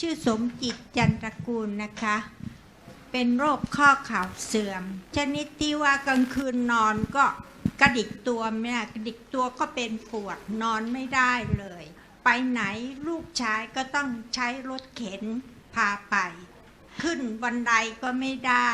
ชื่อสมจิตจันตระกูลนะคะ เป็นโรคข้อเข่าเสื่อม ชนิดที่ว่ากลางคืนนอนก็กระดิกตัวไม่ได้กระดิกตัวก็เป็นปวดนอนไม่ได้เลย ไปไหนลูกชายก็ต้องใช้รถเข็นพาไป ขึ้นบันไดก็ไม่ได้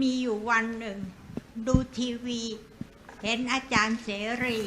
มีอยู่วันหนึ่ง ดูทีวี เห็นอาจารย์เสรี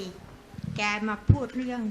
แกมาพูดเรื่อง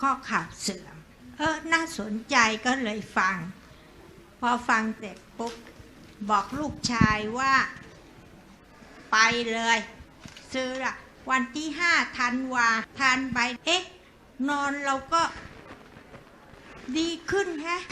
ข้อเข่าเสื่อม เออน่าสนใจก็เลยฟัง พอฟังเสร็จปุ๊บบอกลูกชายว่า ไปเลย ซื้อละวันที่ห้าธันวาทานไปเอ๊ะ นอนเราก็ดีขึ้นแฮะ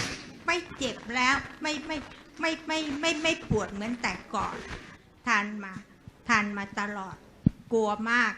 ไม่เจ็บแล้วไม่ไม่ไม่ไม่ไม่ไม่ไม่ปวดเหมือนแต่ก่อนทานมาทานมาตลอด กลัวมาก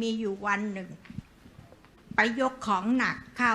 มีอยู่วันหนึ่ง ไปยกของหนักเข้า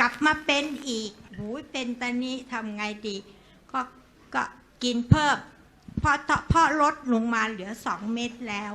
กลับมาเป็นอีกหูยเป็นตอนนี้ทำไงดี ก็ก็กินเพิ่มพอพอลดลงมาเหลือสองเม็ดแล้ว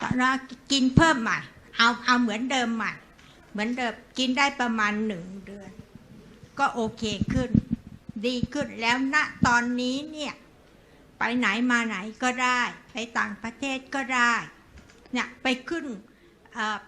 ตอนนั้นกินเพิ่มใหม่ เอาเอาเหมือนเดิมใหม่ เหมือนเดิมกินได้ประมาณหนึ่งเดือน ก็โอเคขึ้น ดีขึ้นแล้วณตอนนี้เนี่ย ไปไหนมาไหนก็ได้ ไปต่างประเทศก็ได้เนี่ยไปขึ้นอ่อ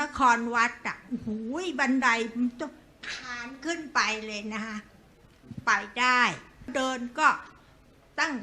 นครวัดอะโอ้โหูยบันไดมันต้องคานขึ้นไปเลยนะคะไปได้ เดินก็ตั้ง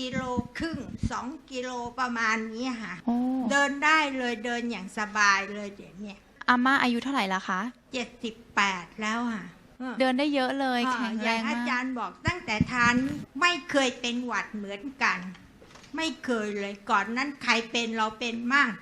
กิโลครึ่งสองกิโลประมาณนี้ค่ะ โอ้เดินได้เลยเดินอย่างสบายเลยเดี๋ยวเนี้อาม่าอายุเท่าไหร่ละคะ เจ็ดสิบแปดแล้วค่ะเออ เดินได้เยอะเลยอ่าแข็งอแรย่างงอามาจากรย์บอกตั้งแต่ทานไม่เคยเป็นหวัดเหมือนกัน ไม่เคยเลยก่อนนั้นใครเป็นเราเป็นมาก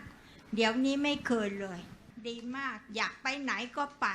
เดี๋ยวนี้ไม่เคยเลย ดีมาก อยากไปไหนก็ไป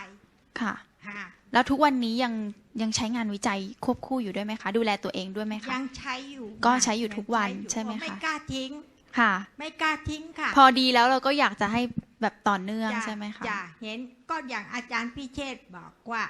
ค่ะฮะแล้วทุกวันนี้ยังยังใช้งานวิจัยควบคู่อยู่ด้วยไหมคะ ดูแลตัวเองด้วยไหมคะ ยังใช้อยู่ก็ใช้อยู่ทุกวันงใช่ไหมคะไม่กล้าทิ้งค่ะ ไม่กล้าทิ้งค่ะ พอดีแล้วเราก็อยากจะให้แบบต่อเนื่องจ้ะใช่ไหมคะจ้ะเห็นก็อย่างอาจารย์พิเชษฐ์บอกว่า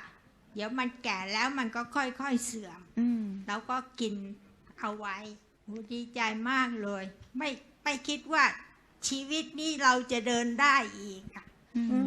เดี๋ยวมันแก่แล้วมันก็ค่อยๆเสื่อมอืมแล้วก็กินเอาไว้โหดีใจมากเลย ไม่ไม่คิดว่าชีวิตนี้เราจะเดินได้อีกอะ อืมอืม